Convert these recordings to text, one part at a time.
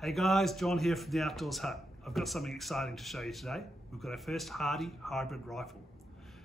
Hey guys, John here from the Outdoors Hut. I've got something exciting to show you today. We've got our first Hardy hybrid rifle.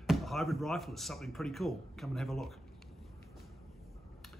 A hybrid rifle is something pretty cool. Come and have a look.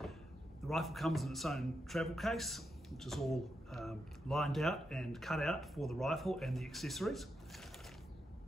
The rifle comes in its own travel case, which is all um, lined out and cut out for the rifle and the accessories.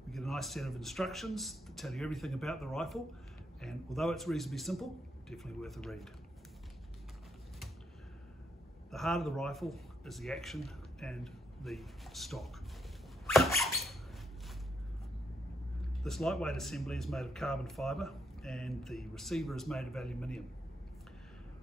We get a nice set of instructions that tell you everything about the rifle, and although it's reasonably simple, definitely worth a read. The heart of the rifle is the action and the stock. This lightweight assembly is made of carbon fibre and the receiver is made of aluminium.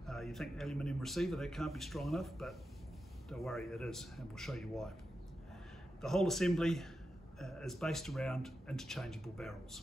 Uh, you think aluminium receiver, that can't be strong enough, but don't worry, it is, and we'll show you why. The whole assembly uh, is based around interchangeable barrels.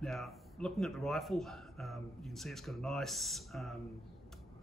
Now, looking at the rifle, um, you can see it's got a nice um,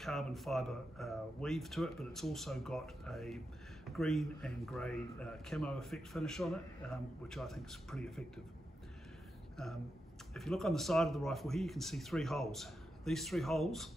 carbon fibre uh, weave to it, but it's also got a green and grey uh, camo effect finish on it, um, which I think is pretty effective. Um, if you look on the side of the rifle here, you can see three holes. These three holes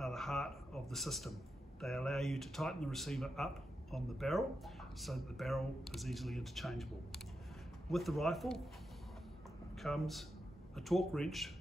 are the heart of the system. They allow you to tighten the receiver up on the barrel so that the barrel is easily interchangeable. With the rifle comes a torque wrench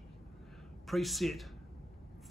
preset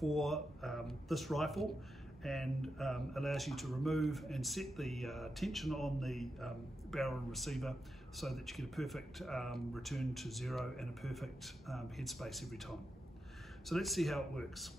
for um, this rifle and um, allows you to remove and set the uh, tension on the um, barrel and receiver so that you get a perfect um, return to zero and a perfect um, headspace every time. So let's see how it works.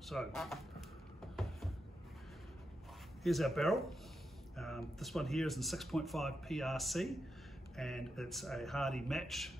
So here's our barrel. Um, this one here is in 6.5 PRC and it's a Hardy match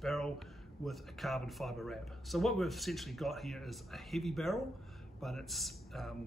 barrel with a carbon fiber wrap. So what we've essentially got here is a heavy barrel, but it's um,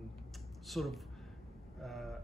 sort of uh,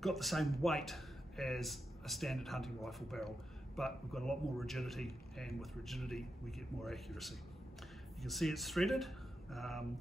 got the same weight as a standard hunting rifle barrel, but we've got a lot more rigidity, and with rigidity, we get more accuracy. You can see it's threaded. Um,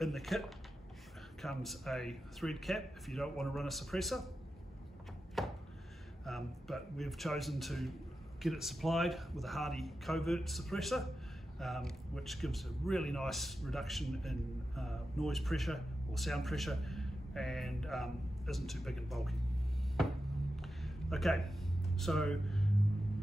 in the kit comes a thread cap if you don't want to run a suppressor. Um, but we've chosen to get it supplied with a Hardy covert suppressor, um, which gives a really nice reduction in uh, noise pressure or sound pressure and um, isn't too big and bulky. Okay, so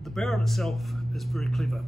the barrel itself is very clever.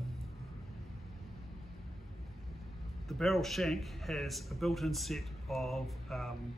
The barrel shank has a built-in set of, um,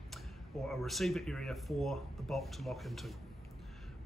or a receiver area for the bolt to lock into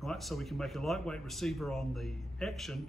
right? So we can make a lightweight receiver on the action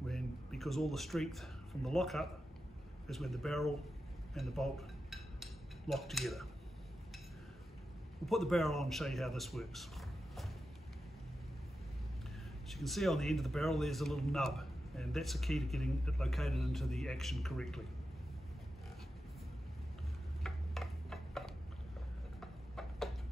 when, because all the strength from the lockup is when the barrel and the bolt lock together. We'll put the barrel on and show you how this works. As you can see on the end of the barrel there's a little nub and that's a key to getting it located into the action correctly.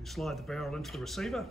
We slide the barrel into the receiver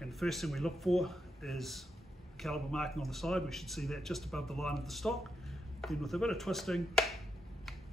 and the first thing we look for is caliber marking on the side. We should see that just above the line of the stock. Then with a bit of twisting,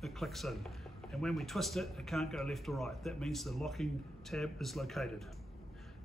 it clicks in. And when we twist it, it can't go left or right. That means the locking tab is located.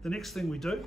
The next thing we do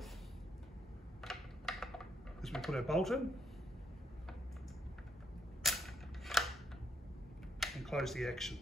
is we put our bolt in and close the action.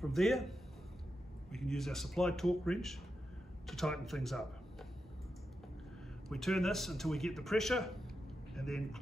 From there, we can use our supplied torque wrench to tighten things up. We turn this until we get the pressure and then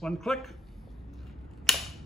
one click,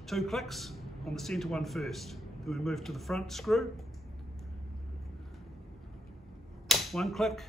two clicks on the center one first. Then we move to the front screw, one click,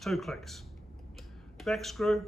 two clicks. Back screw,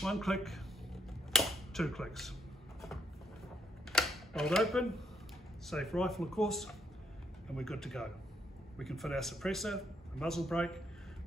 one click, two clicks. Hold open, safe rifle of course, and we're good to go. We can fit our suppressor, a muzzle brake,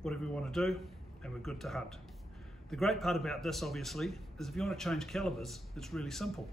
whatever we want to do, and we're good to hunt. The great part about this, obviously, is if you want to change calibers, it's really simple.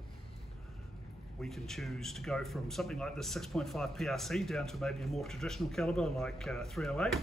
We can choose to go from something like this 6.5 PRC down to maybe a more traditional caliber like uh, 308.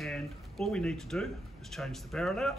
And all we need to do is change the barrel out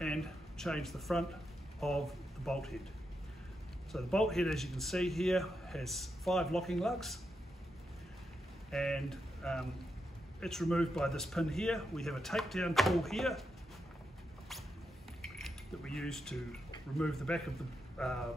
and change the front of the bolt head. So the bolt head, as you can see here, has five locking lugs and um, it's removed by this pin here. We have a takedown tool here that we use to remove the back of the uh,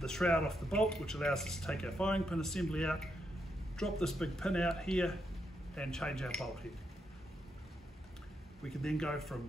the shroud off the bolt, which allows us to take our firing pin assembly out, drop this big pin out here, and change our bolt head. We can then go from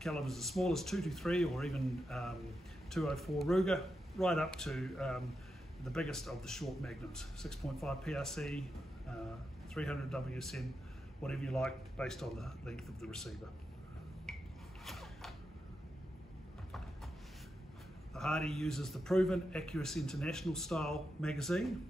calibers as small as 223 or even um, 204 Ruger, right up to um, the biggest of the short magnums, 6.5 PRC, uh, 300 WSM, whatever you like, based on the length of the receiver. The Hardy uses the proven Accuracy International style magazine.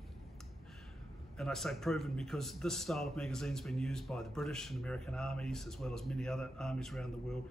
And I say proven because this style of magazine has been used by the British and American armies as well as many other armies around the world.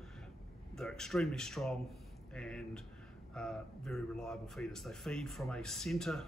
They're extremely strong and uh, very reliable feeders. They feed from a centre,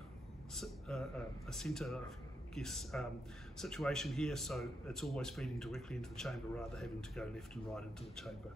uh, uh, a centre, I guess, um, situation here, so it's always feeding directly into the chamber rather than having to go left and right into the chamber.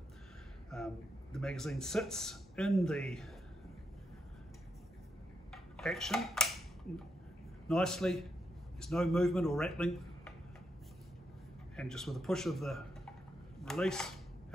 Um, the magazine sits in the action nicely. There's no movement or rattling. And just with a push of the release,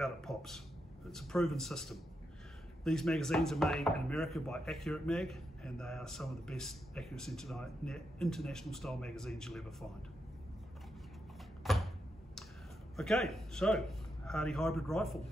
out it pops. It's a proven system. These magazines are made in America by Accurate Mag, and they are some of the best Accuracy International style magazines you'll ever find. Okay, so Hardy Hybrid Rifle.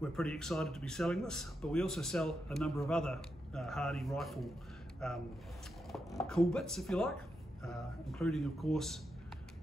We're pretty excited to be selling this, but we also sell a number of other uh, Hardy Rifle um, cool bits, if you like, uh, including, of course,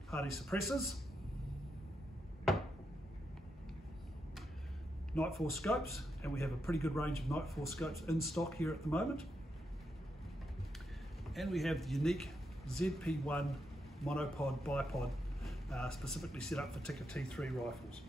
Hardy suppressors, Nightforce scopes, and we have a pretty good range of Nightforce scopes in stock here at the moment. And we have the unique ZP1 monopod bipod, uh, specifically set up for Tikka T3 rifles.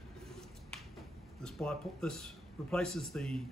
This bipod, this replaces the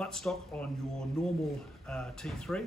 buttstock on your normal uh, T3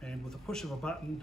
and with a push of a button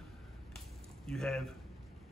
you have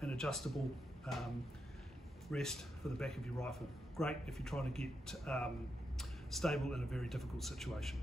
an adjustable um, rest for the back of your rifle. Great if you're trying to get um, stable in a very difficult situation.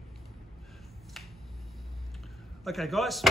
Okay guys,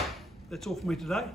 that's all for me today.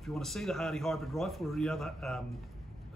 If you want to see the Hardy Hybrid Rifle or any other um,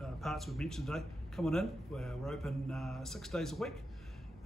uh, parts we've mentioned today, come on in. We're, we're open uh, six days a week,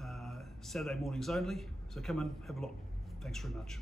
uh, Saturday mornings only. So come in, have a look. Thanks very much.